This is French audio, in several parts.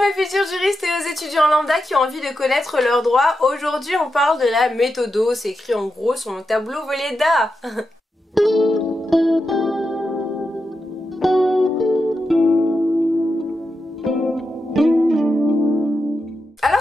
mes futurs juristes et aux étudiants lambda qui ont envie de connaître leurs droits. Aujourd'hui, on parle de la méthodo. C'est écrit en gros sur mon tableau Voleda.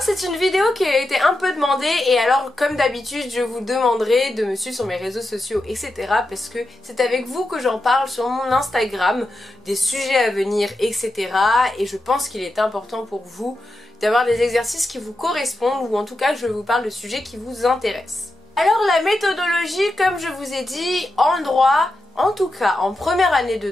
C'est une vidéo qui a été un peu demandée et alors comme d'habitude je vous demanderai de me suivre sur mes réseaux sociaux etc parce que c'est avec vous que j'en parle sur mon Instagram des sujets à venir etc et je pense qu'il est important pour vous d'avoir des exercices qui vous correspondent ou en tout cas je vous parle de sujets qui vous intéressent. Alors la méthodologie comme je vous ai dit en droit en tout cas en première année de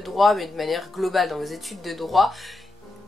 droit mais de manière globale dans vos études de droit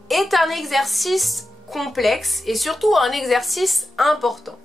est un exercice complexe et surtout un exercice important.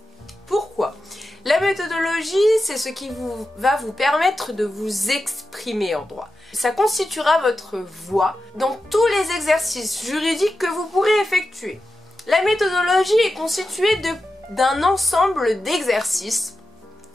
Pourquoi? La méthodologie, c'est ce qui vous, va vous permettre de vous exprimer en droit. Ça constituera votre voix dans tous les exercices juridiques que vous pourrez effectuer. La méthodologie est constituée d'un ensemble d'exercices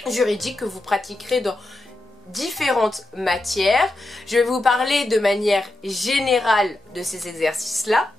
juridiques que vous pratiquerez dans différentes matières. Je vais vous parler de manière générale de ces exercices-là.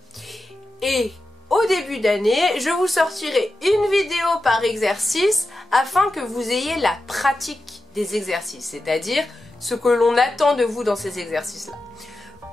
Et au début d'année, je vous sortirai une vidéo par exercice afin que vous ayez la pratique des exercices, c'est-à-dire ce que l'on attend de vous dans ces exercices-là.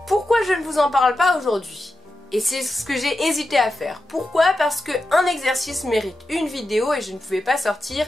Pourquoi je ne vous en parle pas aujourd'hui? Et c'est ce que j'ai hésité à faire. Pourquoi? Parce qu'un exercice mérite une vidéo et je ne pouvais pas sortir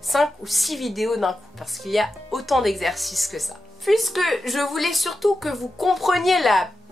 5 ou 6 vidéos d'un coup parce qu'il y a autant d'exercices que ça. Puisque je voulais surtout que vous compreniez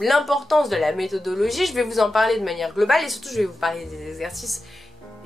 l'importance de la méthodologie, je vais vous en parler de manière globale et surtout je vais vous parler des exercices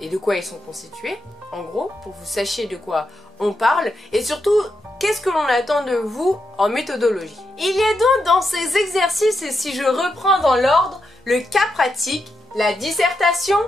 et de quoi ils sont constitués, en gros, pour que vous sachiez de quoi on parle et surtout qu'est-ce que l'on attend de vous en méthodologie? Il y a donc dans ces exercices, et si je reprends dans l'ordre, le cas pratique, la dissertation,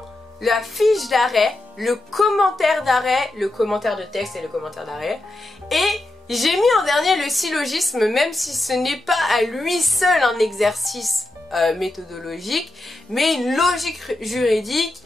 la fiche d'arrêt, le commentaire d'arrêt, le commentaire de texte et le commentaire d'arrêt, et j'ai mis en dernier le syllogisme, même si ce n'est pas à lui seul un exercice euh, méthodologique, mais une logique juridique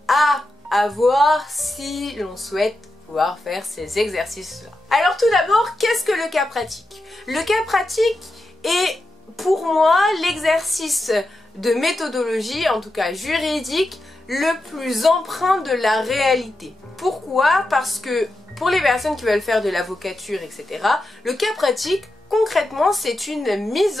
à avoir si l'on souhaite pouvoir faire ces exercices-là. Alors tout d'abord, qu'est-ce que le cas pratique? Le cas pratique est pour moi l'exercice de méthodologie, en tout cas juridique, le plus empreint de la réalité. Pourquoi? Parce que pour les personnes qui veulent faire de l'avocature, etc., le cas pratique, concrètement, c'est une mise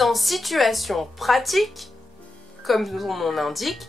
en situation pratique, comme son nom l'indique,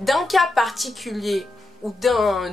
d'un cas particulier ou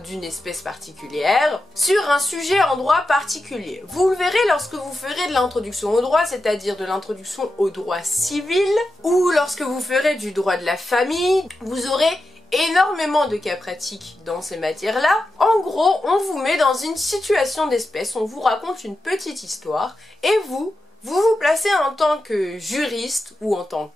d'une espèce particulière sur un sujet en droit particulier. Vous le verrez lorsque vous ferez de l'introduction au droit, c'est-à-dire de l'introduction au droit civil, ou lorsque vous ferez du droit de la famille, vous aurez énormément de cas pratiques dans ces matières-là. En gros, on vous met dans une situation d'espèce, on vous raconte une petite histoire, et vous, vous vous placez en tant que juriste, ou en tant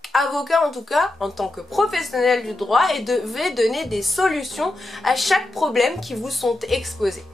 qu'avocat en tout cas, en tant que professionnel du droit, et devez donner des solutions à chaque problème qui vous sont exposés.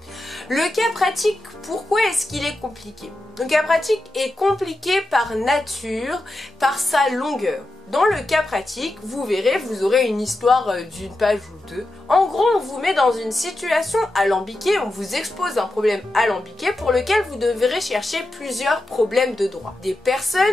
Le cas pratique, pourquoi est-ce qu'il est compliqué? Le cas pratique est compliqué par nature, par sa longueur. Dans le cas pratique, vous verrez, vous aurez une histoire euh, d'une page ou deux. En gros, on vous met dans une situation alambiquée, on vous expose un problème alambiqué pour lequel vous devrez chercher plusieurs problèmes de droit. Des personnes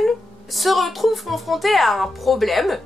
se retrouvent confrontées à un problème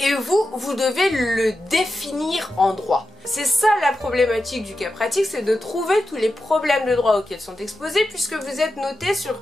et vous, vous devez le définir en droit. C'est ça la problématique du cas pratique, c'est de trouver tous les problèmes de droit auxquels sont exposés puisque vous êtes noté sur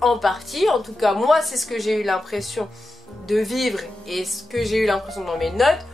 en partie, en tout cas moi c'est ce que j'ai eu l'impression de vivre et ce que j'ai eu l'impression dans mes notes,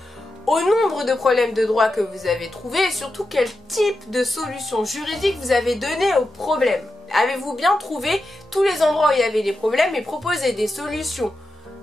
au nombre de problèmes de droit que vous avez trouvés et surtout quel type de solution juridique vous avez donné aux problèmes? Avez-vous bien trouvé tous les endroits où il y avait des problèmes et proposé des solutions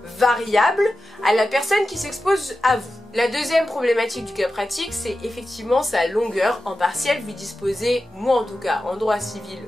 variables à la personne qui s'expose à vous? La deuxième problématique du cas pratique, c'est effectivement sa longueur. En partiel, vous disposez, moi en tout cas, en droit civil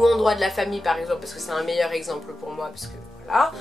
ou en droit de la famille par exemple, parce que c'est un meilleur exemple pour moi, parce que voilà,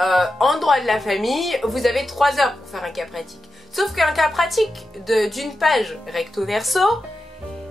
euh, en droit de la famille, vous avez 3 heures pour faire un cas pratique. Sauf qu'un cas pratique d'une page recto verso,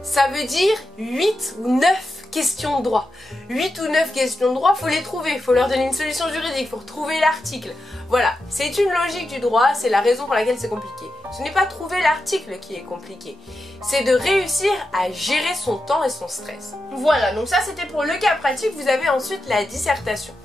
ça veut dire 8 ou 9 questions de droit. 8 ou 9 questions de droit, faut les trouver, faut leur donner une solution juridique, faut retrouver l'article. Voilà, c'est une logique du droit, c'est la raison pour laquelle c'est compliqué. Ce n'est pas trouver l'article qui est compliqué, c'est de réussir à gérer son temps et son stress. Voilà, donc ça c'était pour le cas pratique, vous avez ensuite la dissertation.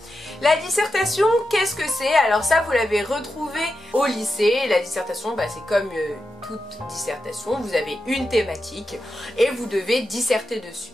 La dissertation, qu'est-ce que c'est? Alors ça, vous l'avez retrouvé au lycée. La dissertation, bah, c'est comme euh, toute dissertation. Vous avez une thématique et vous devez disserter dessus.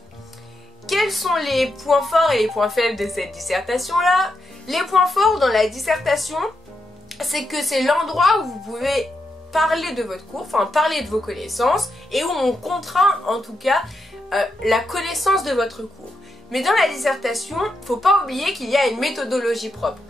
Quels sont les points forts et les points faibles de cette dissertation-là? Les points forts dans la dissertation, c'est que c'est l'endroit où vous pouvez parler de votre cours, enfin parler de vos connaissances, et où on contraint en tout cas euh, la connaissance de votre cours. Mais dans la dissertation, faut pas oublier qu'il y a une méthodologie propre.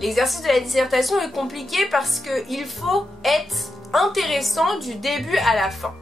L'exercice de la dissertation est compliqué parce qu'il faut être intéressant du début à la fin.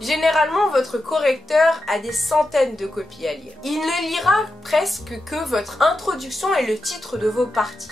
Généralement, votre correcteur a des centaines de copies à lire. Il ne lira presque que votre introduction et le titre de vos parties.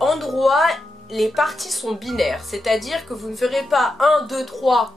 En droit, les parties sont binaires, c'est-à-dire que vous ne ferez pas 1, 2, 3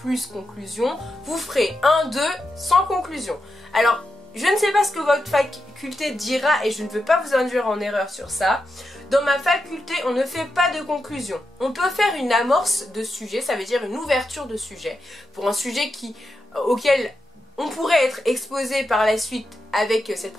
plus conclusion, vous ferez 1, 2 sans conclusion. Alors, je ne sais pas ce que votre faculté dira et je ne veux pas vous induire en erreur sur ça. Dans ma faculté, on ne fait pas de conclusion. On peut faire une amorce de sujet, ça veut dire une ouverture de sujet, pour un sujet qui, euh, auquel on pourrait être exposé par la suite avec cette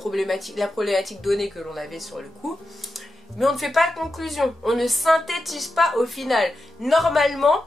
la problématique donnée que l'on avait sur le coup. Mais on ne fait pas de conclusion, on ne synthétise pas au final. Normalement,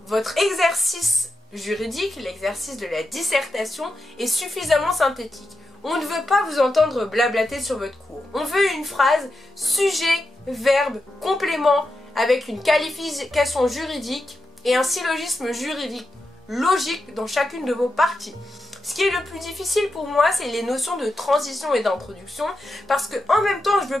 votre exercice juridique, l'exercice de la dissertation, est suffisamment synthétique. On ne veut pas vous entendre blablater sur votre cours. On veut une phrase sujet, verbe, complément, avec une qualification juridique et un syllogisme juridique logique dans chacune de vos parties. Ce qui est le plus difficile pour moi, c'est les notions de transition et d'introduction, parce que en même temps, je veux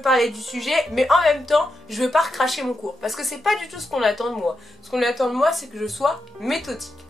parler du sujet, mais en même temps, je veux pas recracher mon cours, parce que c'est pas du tout ce qu'on attend de moi. Ce qu'on attend de moi, c'est que je sois méthodique.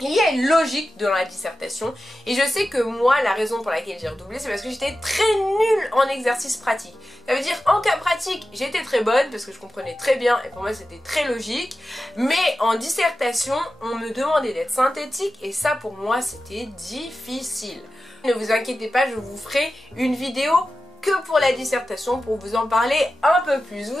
Il y a une logique dans la dissertation et je sais que moi la raison pour laquelle j'ai redoublé c'est parce que j'étais très nulle en exercice pratique. Ça veut dire en cas pratique j'étais très bonne parce que je comprenais très bien et pour moi c'était très logique mais en dissertation on me demandait d'être synthétique et ça pour moi c'était difficile. Ne vous inquiétez pas je vous ferai une vidéo que pour la dissertation pour vous en parler un peu plus. Vous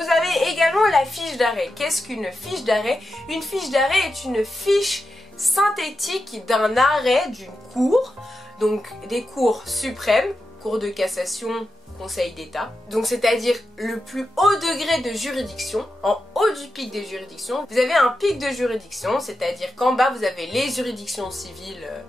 avez également la fiche d'arrêt. Qu'est-ce qu'une fiche d'arrêt? Une fiche d'arrêt est une fiche synthétique d'un arrêt d'une cour, donc des cours suprêmes, cour de cassation, Conseil d'État. Donc c'est-à-dire le plus haut degré de juridiction, en haut du pic des juridictions, vous avez un pic de juridiction, c'est-à-dire qu'en bas vous avez les juridictions civiles euh,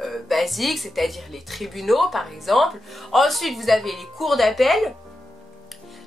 euh, basiques, c'est-à-dire les tribunaux par exemple. Ensuite vous avez les cours d'appel.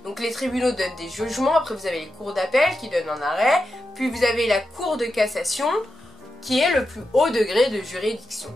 Donc les tribunaux donnent des jugements, après vous avez les cours d'appel qui donnent un arrêt, puis vous avez la cour de cassation, qui est le plus haut degré de juridiction.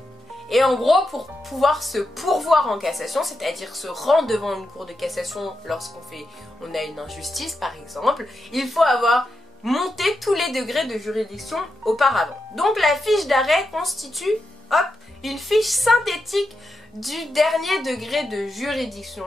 Et en gros, pour pouvoir se pourvoir en cassation, c'est-à-dire se rendre devant une cour de cassation lorsqu'on fait, on a une injustice par exemple, il faut avoir monté tous les degrés de juridiction auparavant. Donc la fiche d'arrêt constitue, hop, une fiche synthétique du dernier degré de juridiction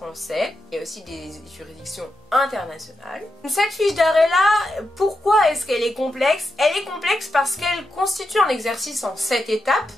français et aussi des juridictions internationales. Cette fiche d'arrêt là, pourquoi est-ce qu'elle est complexe? Elle est complexe parce qu'elle constitue un exercice en 7 étapes.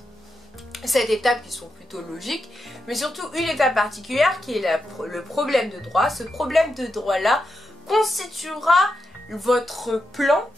7 étapes qui sont plutôt logiques, mais surtout une étape particulière qui est le problème de droit. Ce problème de droit là constituera votre plan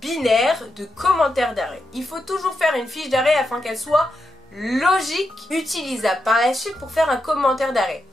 binaire de commentaire d'arrêt. Il faut toujours faire une fiche d'arrêt afin qu'elle soit logique, utilisable par la suite pour faire un commentaire d'arrêt.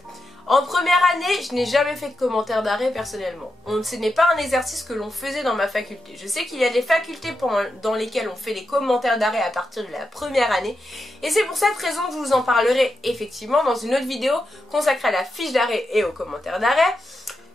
En première année, je n'ai jamais fait de commentaire d'arrêt personnellement. ce n'est pas un exercice que l'on faisait dans ma faculté. Je sais qu'il y a des facultés dans lesquelles on fait des commentaires d'arrêt à partir de la première année. Et c'est pour cette raison que je vous en parlerai effectivement dans une autre vidéo consacrée à la fiche d'arrêt et aux commentaires d'arrêt.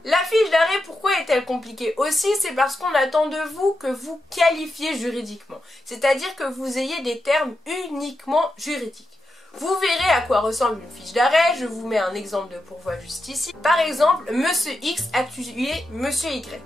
La fiche d'arrêt, pourquoi est-elle compliquée aussi? C'est parce qu'on attend de vous que vous qualifiez juridiquement. C'est-à-dire que vous ayez des termes uniquement juridiques. Vous verrez à quoi ressemble une fiche d'arrêt, je vous mets un exemple de pourvoi juste ici. Par exemple, Monsieur X a tué Monsieur Y.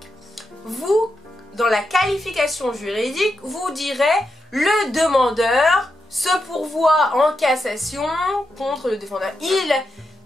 Vous, dans la qualification juridique, vous direz le demandeur se pourvoit en cassation contre le défendeur. Il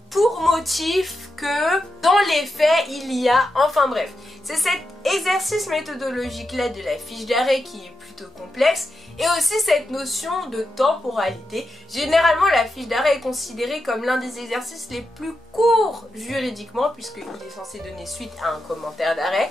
pour motif que dans les faits il y a, enfin bref. C'est cet exercice méthodologique-là de la fiche d'arrêt qui est plutôt complexe et aussi cette notion de temporalité. Généralement, la fiche d'arrêt est considérée comme l'un des exercices les plus courts juridiquement puisqu'il est censé donner suite à un commentaire d'arrêt.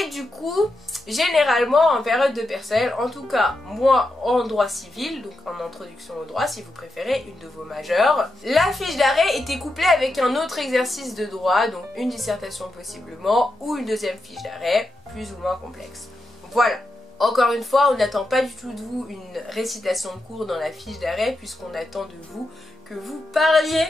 Et du coup, généralement en période de personnel, en tout cas moi en droit civil, donc en introduction au droit si vous préférez, une de vos majeures, la fiche d'arrêt était couplée avec un autre exercice de droit, donc une dissertation possiblement, ou une deuxième fiche d'arrêt, plus ou moins complexe. Voilà. Encore une fois, on n'attend pas du tout de vous une récitation de cours dans la fiche d'arrêt, puisqu'on attend de vous que vous parliez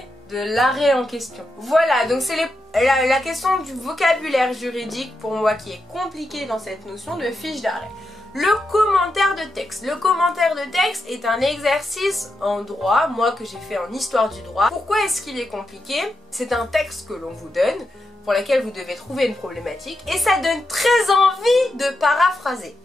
de l'arrêt en question. Voilà, donc c'est la, la question du vocabulaire juridique pour moi qui est compliqué dans cette notion de fiche d'arrêt. Le commentaire de texte. Le commentaire de texte est un exercice en droit, moi que j'ai fait en histoire du droit. Pourquoi est-ce qu'il est compliqué? C'est un texte que l'on vous donne, pour lequel vous devez trouver une problématique, et ça donne très envie de paraphraser.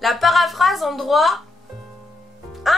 La paraphrase en droit,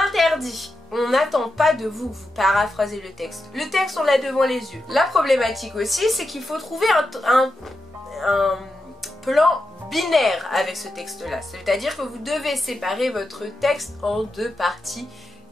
interdit. On n'attend pas de vous que vous paraphrasez le texte. Le texte, on l'a devant les yeux. La problématique aussi, c'est qu'il faut trouver un, un plan binaire avec ce texte-là. C'est-à-dire que vous devez séparer votre texte en deux parties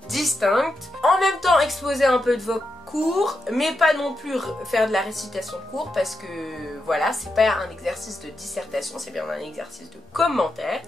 distinctes. En même temps, exposer un peu de vos cours, mais pas non plus faire de la récitation de cours parce que voilà, c'est pas un exercice de dissertation, c'est bien un exercice de commentaire.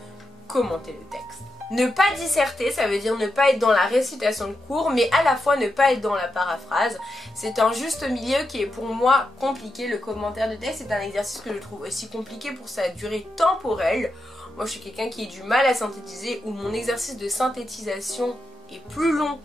Commenter le texte. Ne pas disserter, ça veut dire ne pas être dans la récitation de cours, mais à la fois ne pas être dans la paraphrase. C'est un juste milieu qui est pour moi compliqué. Le commentaire de texte est un exercice que je trouve aussi compliqué pour sa durée temporelle. Moi, je suis quelqu'un qui a du mal à synthétiser, où mon exercice de synthétisation est plus long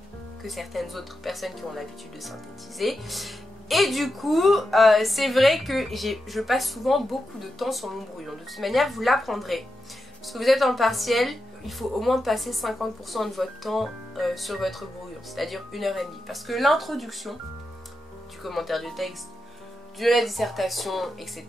que certaines autres personnes qui ont l'habitude de synthétiser. Et du coup, euh, c'est vrai que je passe souvent beaucoup de temps sur mon brouillon. De toute manière, vous l'apprendrez. Parce que vous êtes en partiel, il faut au moins passer 50% de votre temps euh, sur votre brouillon, c'est-à-dire une heure et demie. Parce que l'introduction du commentaire du texte, de la dissertation, etc.,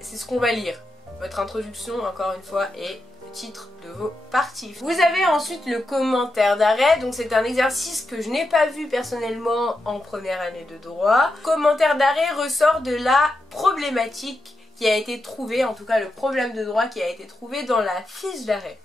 c'est ce qu'on va lire. Votre introduction, encore une fois, est titre de vos parties. Vous avez ensuite le commentaire d'arrêt, donc c'est un exercice que je n'ai pas vu personnellement en première année de droit. Commentaire d'arrêt ressort de la problématique qui a été trouvé, en tout cas le problème de droit qui a été trouvé dans la fiche d'arrêt.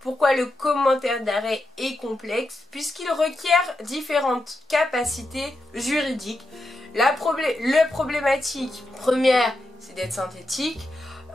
Pourquoi le commentaire d'arrêt est complexe? Puisqu'il requiert différentes capacités juridiques. La le problématique première, c'est d'être synthétique,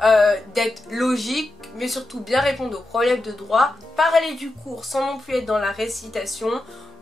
euh, d'être logique, mais surtout bien répondre aux problèmes de droit, parler du cours sans non plus être dans la récitation.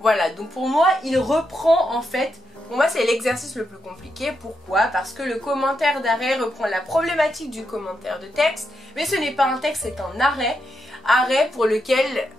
Voilà, donc pour moi, il reprend en fait pour moi, c'est l'exercice le plus compliqué. Pourquoi? Parce que le commentaire d'arrêt reprend la problématique du commentaire de texte, mais ce n'est pas un texte, c'est un arrêt. Arrêt pour lequel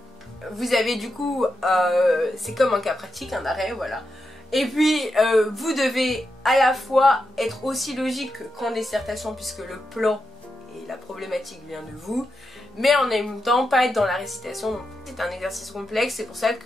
vous avez du coup, euh, c'est comme un cas pratique, un arrêt, voilà. Et puis, euh, vous devez à la fois être aussi logique qu'en dissertation, puisque le plan et la problématique vient de vous, mais en même temps pas être dans la récitation. C'est un exercice complexe, c'est pour ça que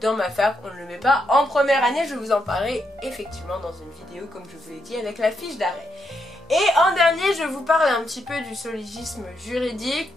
dans ma fac, on ne le met pas en première année. Je vous en parlerai effectivement dans une vidéo, comme je vous l'ai dit, avec la fiche d'arrêt. Et en dernier, je vous parle un petit peu du syllogisme juridique.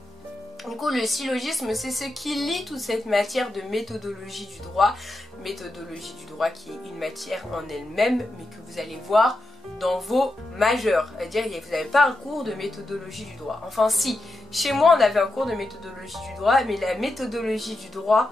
Du coup, le syllogisme, c'est ce qui lie toute cette matière de méthodologie du droit. Méthodologie du droit qui est une matière en elle-même, mais que vous allez voir dans vos majeurs. C'est-à-dire, vous n'avez pas un cours de méthodologie du droit. Enfin, si, chez moi, on avait un cours de méthodologie du droit, mais la méthodologie du droit,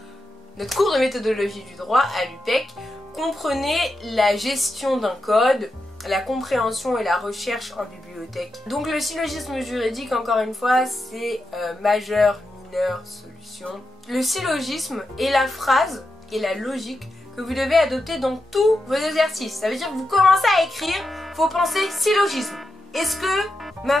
notre cours de méthodologie du droit à l'UPEC comprenait la gestion d'un code, la compréhension et la recherche en bibliothèque. Donc le syllogisme juridique, encore une fois, c'est euh, majeur, mineur, solution. Le syllogisme est la phrase et la logique vous devez adopter dans tous vos exercices. Ça veut dire que vous commencez à écrire, faut penser syllogisme. Est-ce que ma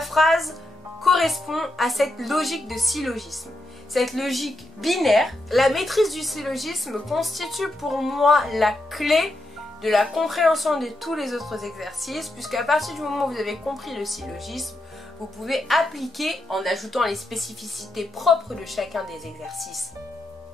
phrase correspond à cette logique de syllogisme? Cette logique binaire, la maîtrise du syllogisme constitue pour moi la clé de la compréhension de tous les autres exercices, puisqu'à partir du moment où vous avez compris le syllogisme, vous pouvez appliquer, en ajoutant les spécificités propres de chacun des exercices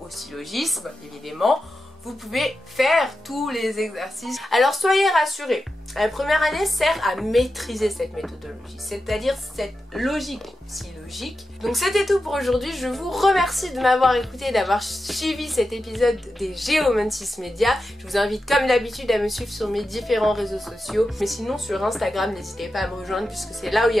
au syllogisme, évidemment, vous pouvez faire tous les exercices. Alors soyez rassurés, La première année sert à maîtriser cette méthodologie, c'est-à-dire cette logique, si logique. Donc c'était tout pour aujourd'hui, je vous remercie de m'avoir écouté, d'avoir suivi cet épisode des Geomantis Media. Je vous invite comme d'habitude à me suivre sur mes différents réseaux sociaux, mais sinon sur Instagram, n'hésitez pas à me rejoindre puisque c'est là où il y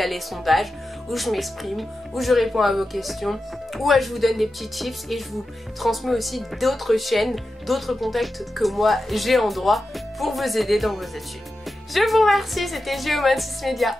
a les sondages, où je m'exprime, où je réponds à vos questions, où je vous donne des petits tips et je vous transmets aussi d'autres chaînes, d'autres contacts que moi j'ai en droit pour vous aider dans vos études. Je vous remercie, c'était Geomantis Media.